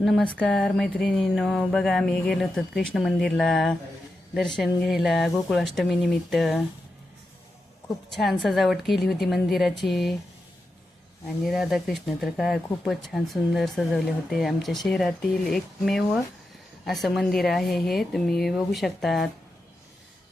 नमस्कार मैत्रिणींनो बघा आम्ही गेलो होतो कृष्ण मंदिरला. दर्शन घ्यायला गोकुळाष्टमीनिमित्त खूप छान सजावट केली होती मंदिराची. आणि राधाकृष्ण तर काय खूपच छान सुंदर सजवले होते आमच्या शहरातील एकमेव असं मंदिर आहे हे. तुम्ही बघू शकतात.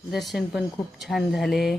दर्शन पण खूप छान झाले.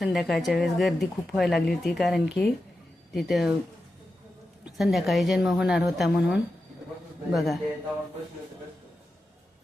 संध्याकाळच्या वेळेस गर्दी खूप व्हायला लागली होती कारण की तिथं संध्याकाळी जन्म होणार होता म्हणून. बघा.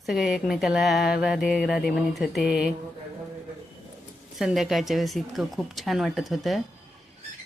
सगळे एकमेकाला राधे राधे म्हणत होते. संध्याकाळच्या वेळेस इतकं खूप छान वाटत होतं.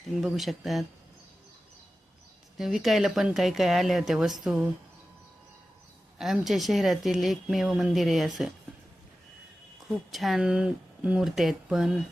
तुम्ही बघू शकतात. ते विकायला पण काही काही आल्या होत्या वस्तू. आमच्या शहरातील एकमेव मंदिर आहे असं. खूप छान मूर्त्या आहेत पण.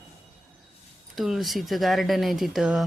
तुळशीचं गार्डन आहे तिथं.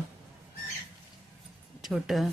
छोटं.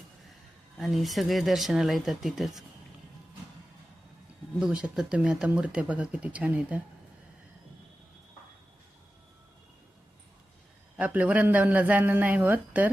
आणि सगळे दर्शनाला येतात तिथंच. बघू शकता तुम्ही आता मूर्त्या बघा किती छान आहेत आपलं वृंदावनला जाणं नाही होत तर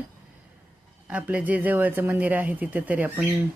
आपलं जे जवळचं मंदिर आहे तिथं तरी आपण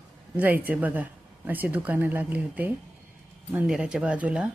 जायचं बघा. अशी दुकानं लागली होते मंदिराच्या बाजूला.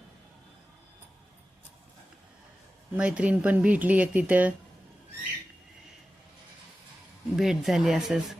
मैत्रीण पण भेटली एक तिथं. भेट झाली असंच.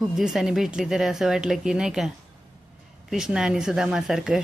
खूप दिवसांनी भेटली तर असं वाटलं की नाही का कृष्णा आणि सुदामासारखं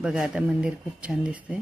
बघा आता मंदिर खूप छान दिसतंय.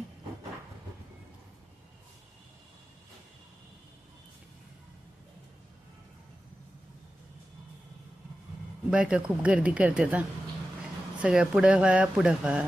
बायका खूप गर्दी करते सगळ्या पुढं व्हा पुढं व्हा.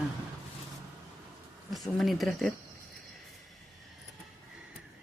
असं म्हणत राहतात.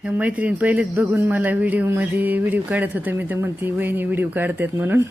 हे मैत्रीण पहिलेच बघून मला व्हिडिओमध्ये व्हिडिओ काढत होतं मी तर म्हणते वहिनी व्हिडिओ काढतात म्हणून.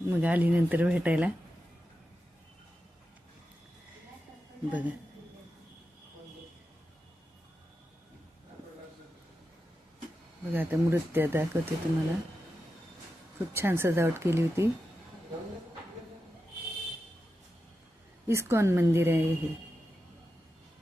मग आली नंतर भेटायला. बघा. बघा आता नृत्य दाखवते तुम्हाला. खूप छान सजावट केली होती. इस्कॉन मंदिर आहे हे.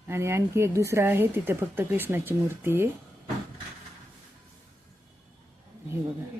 आणि आणखी एक दुसरं आहे तिथे फक्त कृष्णाची मूर्ती आहे. हे बघा.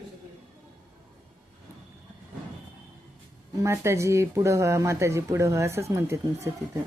माताजी पुढं व्हा माताजी पुढं व्हा असंच म्हणतात नुसतं तिथं.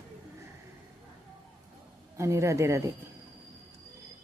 आणि राधे राधे.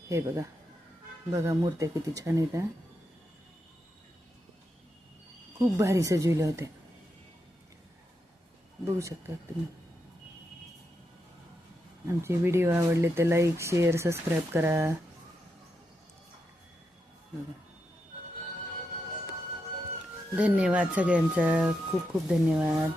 हे बघा. बघा मूर्त्या किती छान आहेत हा. खूप भारी सजविल्या होत्या. बघू शकता तुम्ही. आमचे व्हिडिओ आवडले तर लाईक शेअर सबस्क्राईब करा. धन्यवाद सगळ्यांचा. खूप खूप धन्यवाद.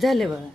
झाले बघा.